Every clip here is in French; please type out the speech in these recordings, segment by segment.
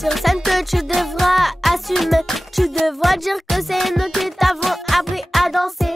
sur scène que tu devras assumer. Tu devras dire que c'est nous qui t'avons appris à danser.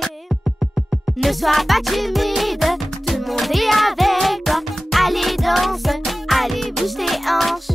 Ne sois pas timide, tout le monde est avec toi. Allez, danse, allez, bouge tes hanches.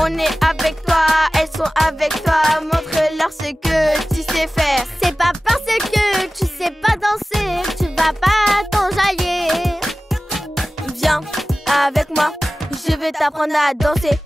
On est avec toi, elles sont avec toi. Montre-leur ce que tu sais faire. C'est pas parce que tu sais pas danser tu vas pas t'enjailler. Viens avec moi, je vais t'apprendre à danser.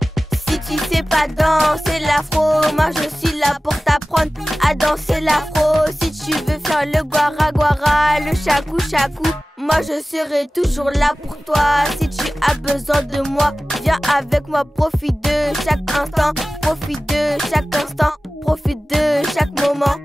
Si sais pas danser l'afro, moi je suis là pour t'apprendre à danser l'afro. Si tu veux faire le guara guara, le chakou chakou, moi je serai toujours là pour toi. Si tu as besoin de moi, viens avec moi, profite de chaque instant, profite de chaque instant, profite de chaque moment.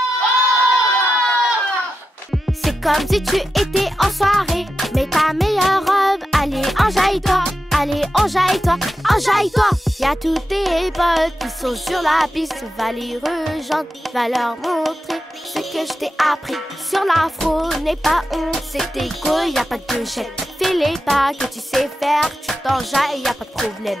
C'est comme si tu étais en soirée, mais ta meilleure robe, allez, enjaille-toi, allez, enjaille-toi, enjaille-toi. Y'a tous tes potes qui sont sur la piste, va les rejoindre, va leur montrer ce que je t'ai appris. Sur l'afro, n'est pas honte, c'est couilles, y a pas de gêne. Fais les pas que tu sais faire, tu t'enjailles, y a pas de problème.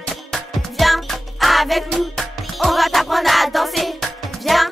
Viens avec nous, on va t'apprendre à danser. Viens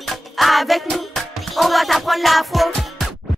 avec nous, on va t'apprendre l'afro.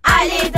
Allez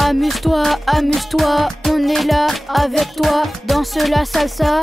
Amuse-toi, amuse-toi, on est là avec toi. Danse la salsa,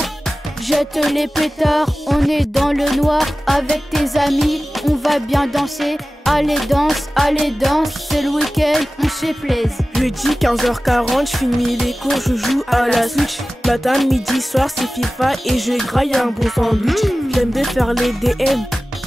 jette les pétards. On est dans le noir avec tes amis. On va bien danser. Allez danse, allez danse, c'est le week-end, on se plaise. Jeudi 15h40, je finis les cours, je joue à la Switch. Matin, midi, soir, c'est FIFA et je graille un bon sandwich. J'aime bien faire les DM.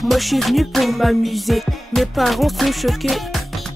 Moi, je suis venu pour m'amuser. Mes parents sont choqués.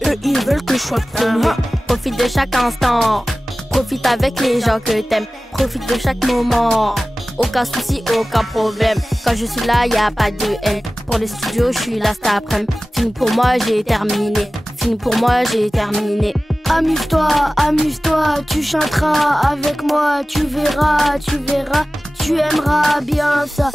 Eux, ils veulent que je sois premier. Profite de chaque instant. Profite avec les gens que t'aimes. Profite de chaque moment. Aucun souci, aucun problème. Quand je suis là, y a pas de haine. Pour le studio, je suis là cet après-midi. Fini pour moi, j'ai terminé. Fini pour moi, j'ai terminé. Amuse-toi, amuse-toi, tu chanteras avec moi, tu verras, tu verras, tu aimeras bien ça.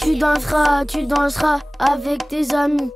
Tu danseras, tu danseras avec tes amis.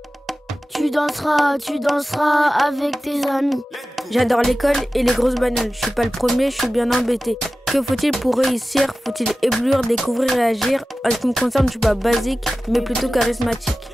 Tu danseras, tu danseras avec tes amis. J'adore l'école et les grosses bananes. Je suis pas le premier, je suis bien embêté. Que faut-il pour réussir? Faut-il éblouir, découvrir et agir? En ce qui me concerne, je suis pas basique, mais plutôt charismatique.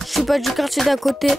Je suis pas du quartier d'à côté.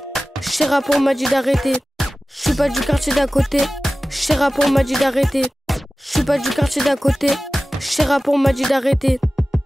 Chez rapport m'a dit d'arrêter. Je suis pas du quartier d'à côté. Chez rapport m'a dit d'arrêter. Je suis pas du quartier d'à côté. Chez rapport m'a dit d'arrêter.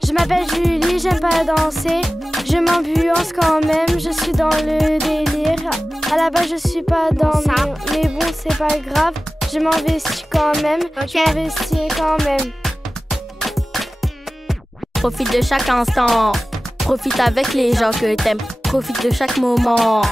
Je m'appelle Julie, j'aime pas danser. Je m'ambiance quand même, je suis dans le délire. À la base, je suis pas dans Ça. mes... Mais bon, c'est pas grave. Je m'investis quand même. Je m'investis quand même. Profite de chaque instant. Profite avec les gens que t'aimes. Profite de chaque moment.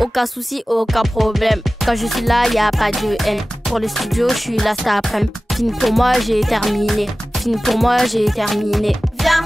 Aucun souci, aucun problème. Quand je suis là, y a pas de haine. Pour le studio, je suis là cet après-midi. Fini pour moi, j'ai terminé. Fini pour moi, j'ai terminé. Viens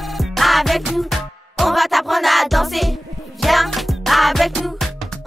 avec nous, on va t'apprendre à danser. Viens avec nous,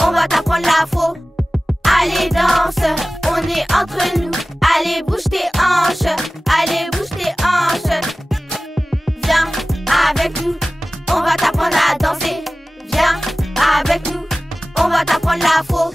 on va t'apprendre l'afro. Allez danse, on est entre nous. Allez bouge tes hanches, allez bouge tes hanches. Viens avec nous, on va t'apprendre à danser. Viens avec nous, on va t'apprendre l'afro.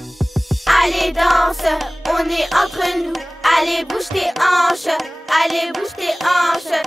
Allez danse, on est entre nous. Allez bouge tes hanches, allez bouge tes hanches.